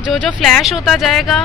जो जो फ्लैश होता जाएगा,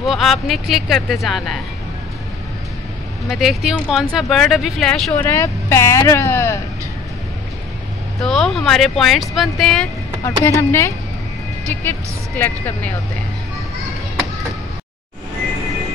वो आपने क्लिक करते जाना है। मैं देखती हूँ कौन सा बर्ड अभी फ्लैश हो रहा है। पैरट तो हमारे पॉइंट्स बनते हैं और फिर हमने टिकट्स कलेक्ट करने होते हैं।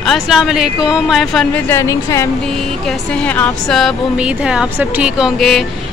अस्सलाम वालेकुम my fun with learning family कैसे हैं आप सब? उम्मीद है आप सब ठीक होंगे।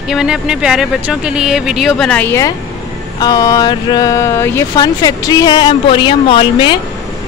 ये मैंने अपने प्यारे बच्चों के लिए वीडियो बनाई है। और ये फ़न फैक्ट्री है एम्पोरियम मॉल में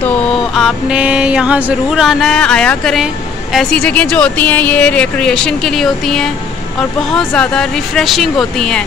तो आपने यहाँ ज़रूर आना है, आया करें। ऐसी जगह जो होती हैं, ये रिक्रिएशन के लिए होती हैं और बहुत ज़्यादा रिफ़्रेशिंग होती हैं।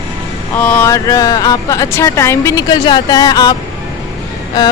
और आपका अच्छा टाइम भी निकल जाता है, आप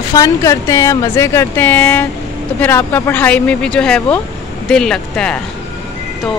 फ़न करते हैं, मज़े करते हैं तो फिर आपका पढ़ाई में भी जो है वो दिल लगता है। तो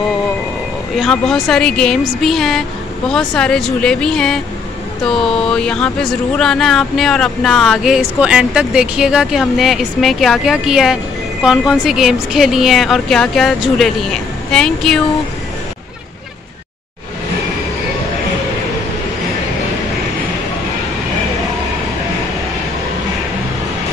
यहाँ बहुत सारी गेम्स भी हैं, बहुत सारे झूले भी हैं तो यहाँ पे ज़रूर आना है आपने और अपना आगे इसको एंड तक देखिएगा कि हमने इसमें क्या क्या किया है कौन कौन सी गेम्स खेली हैं और क्या क्या झूले लिए हैं। थैंक यू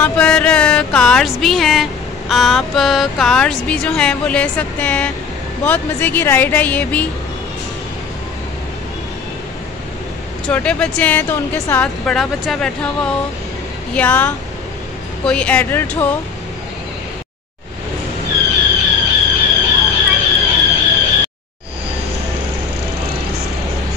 यहाँ पर कार्स भी हैं। आप कार्स भी जो हैं वो ले सकते हैं। बहुत मज़े की राइड है ये भी। छोटे बच्चे हैं तो उनके साथ बड़ा बच्चा बैठा हुआ हो या कोई एडल्ट हो।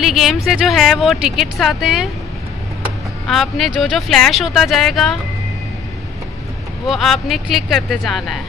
वाली गेम से जो है वो टिकट्स आते हैं। आपने जो जो फ्लैश होता जाएगा, वो आपने क्लिक करते जाना है।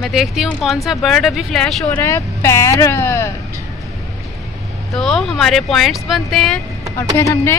मैं देखती हूँ कौन सा बर्ड अभी फ्लैश हो रहा है। पैरट। तो हमारे पॉइंट्स बनते हैं और फिर हमने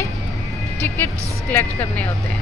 टिकट्स कलेक्ट करने होते हैं।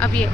अब ये।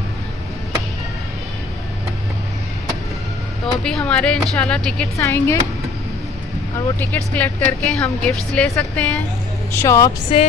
तो अभी हमारे इंशाल्लाह टिकट्स आएँगे और वो टिकट्स कलेक्ट करके हम गिफ्ट्स ले सकते हैं शॉप से।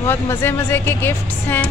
बहुत मज़े मज़े के गिफ्ट्स हैं।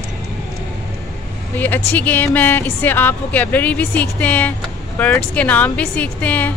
तो ये अच्छी गेम है। इससे आप वोकेबलरी भी सीखते हैं बर्ड्स के नाम भी सीखते हैं।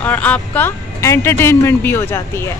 और आपका एंटरटेनमेंट भी हो जाती है।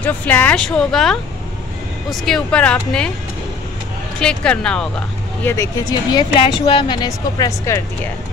जो फ्लैश होगा, उसके ऊपर आपने क्लिक करना होगा। ये देखिए जी, अब ये फ्लैश हुआ है, मैंने इसको प्रेस कर दिया है।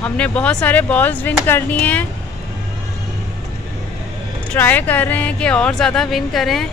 हमने बहुत सारे बॉल्स विन कर लिए हैं। ट्राई कर रहे हैं कि और ज़्यादा विन करें।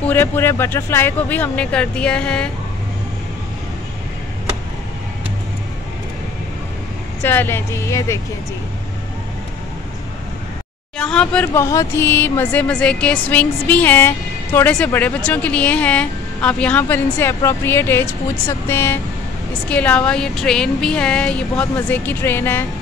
पूरे पूरे बटरफ्लाई को भी हमने कर दिया है। चलें जी, ये देखें जी। यहाँ पर बहुत ही मज़े मज़े के स्विंग्स भी हैं, थोड़े से बड़े बच्चों के लिए हैं। आप यहाँ पर इनसे अप्रोप्रिएट एज पूछ सकते हैं। इसके अलावा ये ट्रेन भी है, ये बहुत मज़े की ट्रेन है।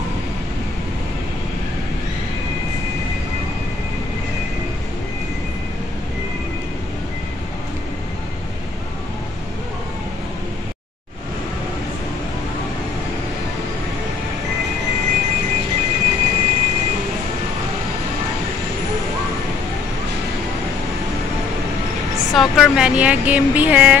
सॉकर मैनिया गेम भी है।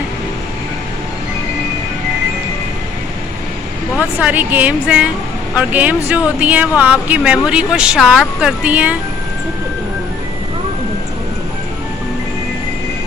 बहुत सारी गेम्स हैं और गेम्स जो होती हैं, वो आपकी मेमोरी को शार्प करती हैं।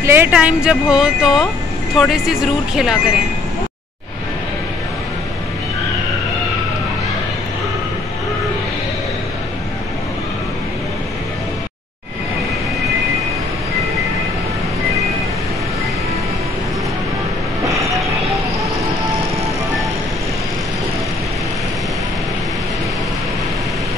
प्ले टाइम जब हो तो थोड़ी सी ज़रूर खेला करें।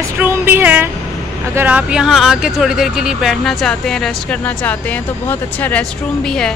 रेस्ट रूम भी है। अगर आप यहाँ आके थोड़ी देर के लिए बैठना चाहते हैं रेस्ट करना चाहते हैं तो बहुत अच्छा रेस्ट रूम भी है।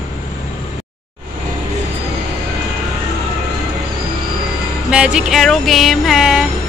मैजिक एरो गेम है।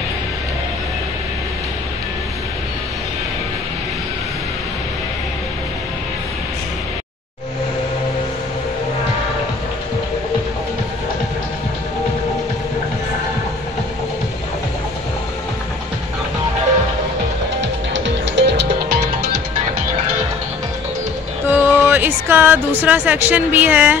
इसका दूसरा सेक्शन भी है।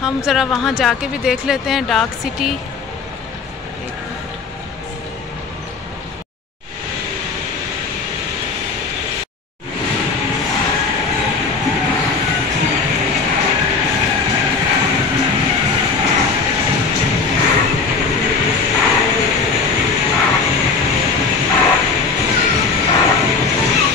हम ज़रा वहाँ जाके भी देख लेते हैं डार्क सिटी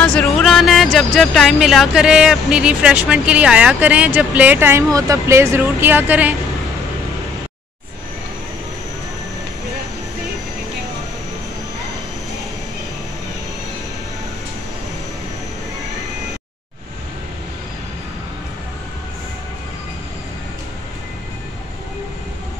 यहाँ ज़रूर आना है। जब जब टाइम मिला करें, अपनी रिफ़्रेशमेंट के लिए आया करें। जब प्ले टाइम हो, तब प्ले ज़रूर किया करें।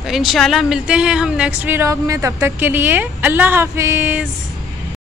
तो मिलते हैं हम नेक्स्ट व्लॉग में। तब तक के लिए अल्लाह हाफिज़।